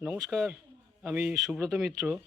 নমস্কার, আমি সুব্রত মিত্র।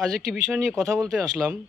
আজ একটি বিষয় নিয়ে কথা বলতে আসলাম।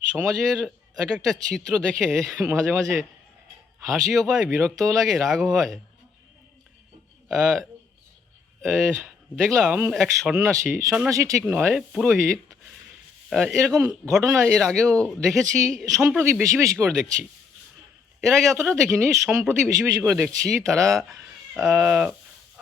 সমাজের এক একটা চিত্র দেখে মাঝে মাঝে হাসিও পায়, বিরক্তও লাগে, রাগও হয়। দেখলাম এক সন্ন্যাসী সন্ন্যাসী ঠিক নয়, পুরোহিত। এরকম ঘটনা এর আগেও দেখেছি, সম্প্রতি বেশি বেশি করে দেখছি। এর আগে অতটা দেখিনি, সম্প্রতি বেশি বেশি করে দেখছি। তারা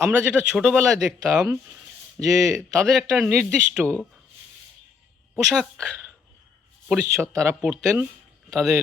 আমরা যেটা ছোটোবেলায় দেখতাম যে তাদের একটা নির্দিষ্ট পোশাক পরিচ্ছদ তারা পরতেন। তাদের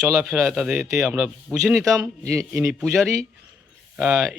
চলাফেরায় তাদেরতে আমরা বুঝে নিতাম যে ইনি পূজারী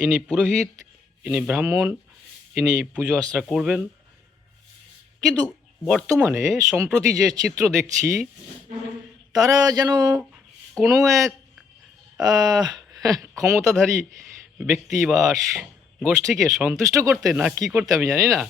ইনি পুরোহিত, ইনি ব্রাহ্মণ, ইনি পুজো আশ্রা করবেন। কিন্তু বর্তমানে সম্প্রতি যে চিত্র দেখছি, তারা যেন কোনো এক ক্ষমতাধারী ব্যক্তি বা গোষ্ঠীকে সন্তুষ্ট করতে না কি করতে আমি জানি না।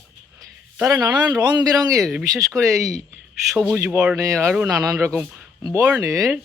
তারা নানান রং বেরঙের, বিশেষ করে এই সবুজ বর্ণের আরও নানান রকম বর্ণের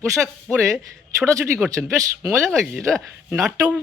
পোশাক পরে ছোটাছুটি করছেন। বেশ মজা লাগছে এটা নাট্য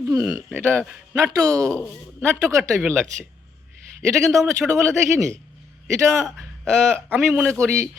এটা নাট্য, নাট্যকার টাইপের লাগছে। এটা কিন্তু আমরা ছোটোবেলা দেখিনি। এটা আমি মনে করি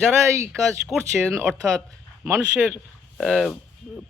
যারা এই কাজ করছেন, অর্থাৎ মানুষের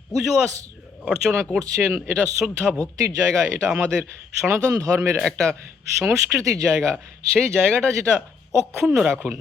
পুজো আস- অর্চনা করছেন, এটা শ্রদ্ধা ভক্তির জায়গা, এটা আমাদের সনাতন ধর্মের একটা সংস্কৃতির জায়গা। সেই জায়গাটা যেটা অক্ষুণ্ণ রাখুন,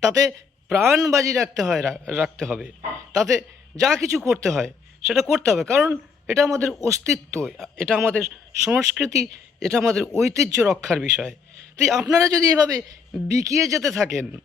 তাতে প্রাণ বাজি রাখতে হয় রাখতে হবে। তাতে যা কিছু করতে হয়, সেটা করতে হবে। কারণ এটা আমাদের অস্তিত্ব, এটা আমাদের সংস্কৃতি, এটা আমাদের ঐতিহ্য রক্ষার বিষয়। তাই আপনারা যদি এভাবে বিকিয়ে যেতে থাকেন,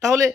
তাহলে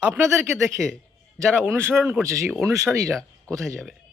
আপনাদেরকে দেখে যারা অনুসরণ করছে, সেই অনুসারীরা কোথায় যাবে?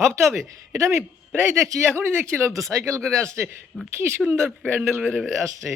ভাবতে হবে। এটা আমি প্রায় দেখছি, এখনই দেখছিলাম তো সাইকেল করে আসছে। কি সুন্দর প্যান্ডেল বেড়ে বেড়ে আসছে।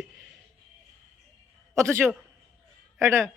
অথচ একটা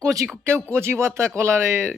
কচি, কেউ কচি পাতা কলারের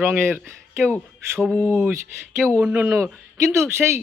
রঙের, কেউ সবুজ, কেউ অন্য অন্য। কিন্তু সেই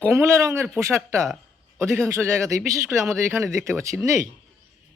কমলা রঙের পোশাকটা অধিকাংশ জায়গাতেই, বিশেষ করে আমাদের এখানে দেখতে পাচ্ছি, নেই।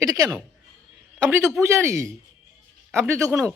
এটা কেন? আপনি তো পূজারী। আপনি তো কোনো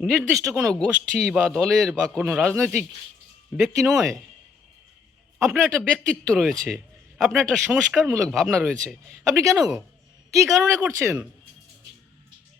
নির্দিষ্ট কোনো গোষ্ঠী বা দলের বা কোনো রাজনৈতিক ব্যক্তি নয়। আপনার একটা ব্যক্তিত্ব রয়েছে। আপনার একটা সংস্কারমূলক ভাবনা রয়েছে। আপনি কেন? কি কারণে করছেন?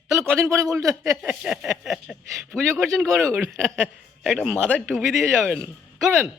তাহলে কদিন পরে বলতে পুজো করছেন করুন। একটা মাথায় টুপি দিয়ে যাবেন। করবেন?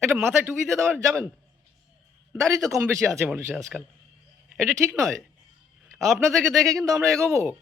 একটা মাথায় টুপি দিয়ে দেওয়ার যাবেন? দাড়ি তো কম বেশি আছে মানুষের আজকাল। এটা ঠিক নয়। আপনাদেরকে দেখে কিন্তু আমরা এগোবো।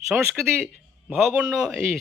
সংস্কৃতি, ভাবাপন্ন, এই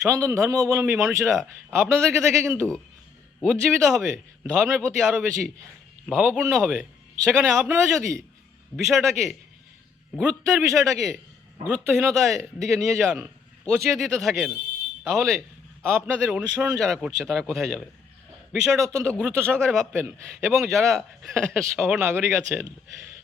সনাতন ধর্ম অবলম্বী মানুষেরা আপনাদেরকে দেখে কিন্তু উজ্জীবিত হবে, ধর্মের প্রতি আরও বেশি ভাবপূর্ণ হবে। সেখানে আপনারা যদি বিষয়টাকে, গুরুত্বের বিষয়টাকে গুরুত্বহীনতায় দিকে নিয়ে যান, পচিয়ে দিতে থাকেন, তাহলে আপনাদের অনুসরণ যারা করছে তারা কোথায় যাবে? বিষয়টা অত্যন্ত গুরুত্ব সহকারে ভাববেন এবং যারা সহনাগরিক আছেন,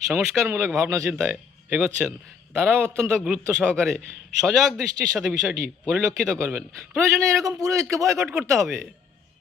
সংস্কারমূলক ভাবনা চিন্তায় এগোচ্ছেন তারাও অত্যন্ত গুরুত্ব সহকারে সজাগ দৃষ্টির সাথে বিষয়টি পরিলক্ষিত করবেন। প্রয়োজনে এরকম পুরোহিতকে বয়কট করতে হবে।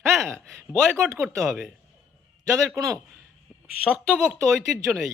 হ্যাঁ বয়কট করতে হবে। যাদের কোনো শক্তপোক্ত ঐতিহ্য নেই,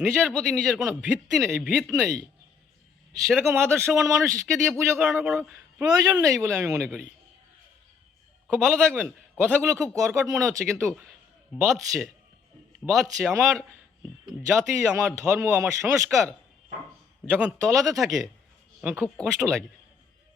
নিজের প্রতি নিজের কোনো ভিত্তি নেই, ভিত নেই, সেরকম আদর্শবান মানুষকে দিয়ে পুজো করানোর কোনো প্রয়োজন নেই বলে আমি মনে করি। খুব ভালো থাকবেন। কথাগুলো খুব কর্কট মনে হচ্ছে, কিন্তু বাঁচছে বাঁচছে আমার জাতি, আমার ধর্ম, আমার সংস্কার যখন তলাতে থাকে, তখন খুব কষ্ট লাগে।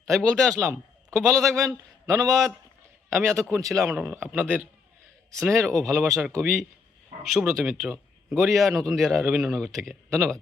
তাই বলতে আসলাম, খুব ভালো থাকবেন, ধন্যবাদ। আমি এতক্ষণ ছিলাম আপনাদের স্নেহের ও ভালোবাসার কবি সুব্রত মিত্র, গড়িয়া নতুন দিয়ারা রবীন্দ্রনগর থেকে। ধন্যবাদ।